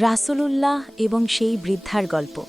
রাসূলুল্লাহ এবং সেই বৃদ্ধার গল্প,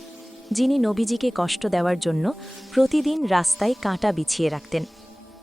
যিনি নবীজিকে কষ্ট দেওয়ার জন্য প্রতিদিন রাস্তায় কাঁটা বিছিয়ে রাখতেন।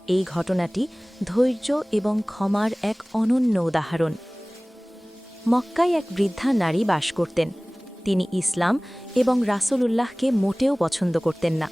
এই ঘটনাটি ধৈর্য এবং ক্ষমার এক অনন্য উদাহরণ। মক্কায় এক বৃদ্ধা নারী বাস করতেন। তিনি ইসলাম এবং রাসূলুল্লাহকে মোটেও পছন্দ করতেন না।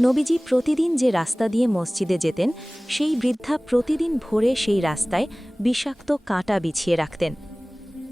নবীজি প্রতিদিন যে রাস্তা দিয়ে মসজিদে যেতেন, সেই বৃদ্ধা প্রতিদিন ভোরে সেই রাস্তায় বিষাক্ত কাঁটা বিছিয়ে রাখতেন।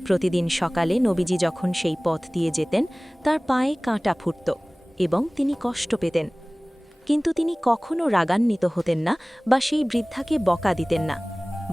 প্রতিদিন সকালে নবীজি যখন সেই পথ দিয়ে যেতেন, তার পায়ে কাঁটা ফুটত এবং তিনি কষ্ট পেতেন। কিন্তু তিনি কখনও রাগান্বিত হতেন না বা সেই বৃদ্ধাকে বকা দিতেন না।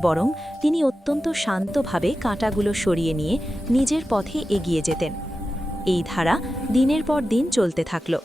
বরং তিনি অত্যন্ত শান্তভাবে কাঁটাগুলো সরিয়ে নিয়ে নিজের পথে এগিয়ে যেতেন। এই ধারা দিনের পর দিন চলতে থাকল।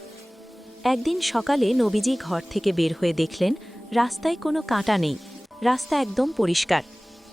একদিন সকালে নবীজি ঘর থেকে বের হয়ে দেখলেন, রাস্তায় কোনো কাঁটা নেই, রাস্তা একদম পরিষ্কার।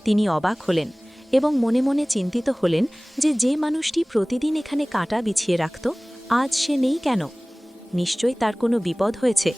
তিনি অবাক হলেন। এবং মনে মনে চিন্তিত হলেন যে যে মানুষটি প্রতিদিন এখানে কাঁটা বিছিয়ে রাখত, আজ সে নেই কেন? নিশ্চয়ই তার কোনো বিপদ হয়েছে।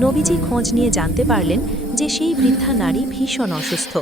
নবীজি খোঁজ নিয়ে জানতে পারলেন যে সেই বৃদ্ধা নারী ভীষণ অসুস্থ।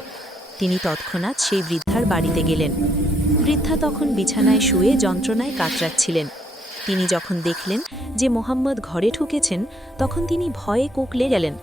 তিনি তৎক্ষণাৎ সেই বৃদ্ধার বাড়িতে গেলেন। বৃদ্ধা তখন বিছানায় শুয়ে যন্ত্রণায় কাতরাচ্ছিলেন। তিনি যখন দেখলেন যে মোহাম্মদ ঘরে ঢুকেছেন, তখন তিনি ভয়ে কোকলে গেলেন।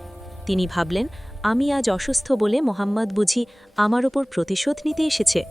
তিনি ভাবলেন আমি আজ অসুস্থ বলে মোহাম্মদ বুঝি আমার ওপর প্রতিশোধ নিতে এসেছে।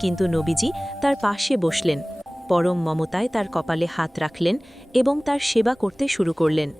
কিন্তু নবীজি তার পাশে বসলেন, পরম মমতায় তার কপালে হাত রাখলেন এবং তার সেবা করতে শুরু করলেন।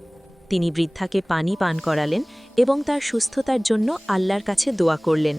তিনি বৃদ্ধাকে পানি পান করালেন এবং তার সুস্থতার জন্য আল্লাহর কাছে দোয়া করলেন।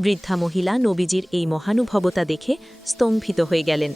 বৃদ্ধা মহিলা নবীজির এই মহানুভবতা দেখে স্তম্ভিত হয়ে গেলেন।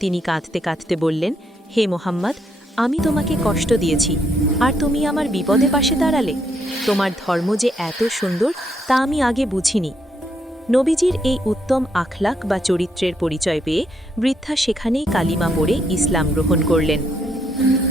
তিনি কাঁদতে কাঁদতে বললেন, হে মোহাম্মদ আমি তোমাকে কষ্ট দিয়েছি, আর তুমি আমার বিপদে পাশে দাঁড়ালে। তোমার ধর্ম যে এত সুন্দর, তা আমি আগে বুঝিনি। নবীজির এই উত্তম আখলাক বা চরিত্রের পরিচয় পেয়ে বৃদ্ধা সেখানেই কালিমা পড়ে ইসলাম গ্রহণ করলেন।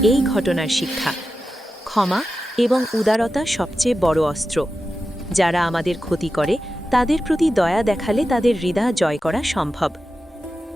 এই ঘটনার শিক্ষা। ক্ষমা এবং উদারতা সবচেয়ে বড় অস্ত্র। যারা আমাদের ক্ষতি করে, তাদের প্রতি দয়া দেখালে তাদের হৃদয় জয় করা সম্ভব।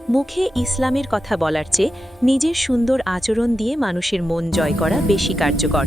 মুখে ইসলামের কথা বলার চেয়ে নিজের সুন্দর আচরণ দিয়ে মানুষের মন জয় করা বেশি কার্যকর।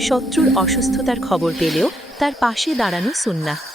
শত্রুর অসুস্থতার খবর পেলেও তার পাশে দাঁড়ানো সুন্নাহ।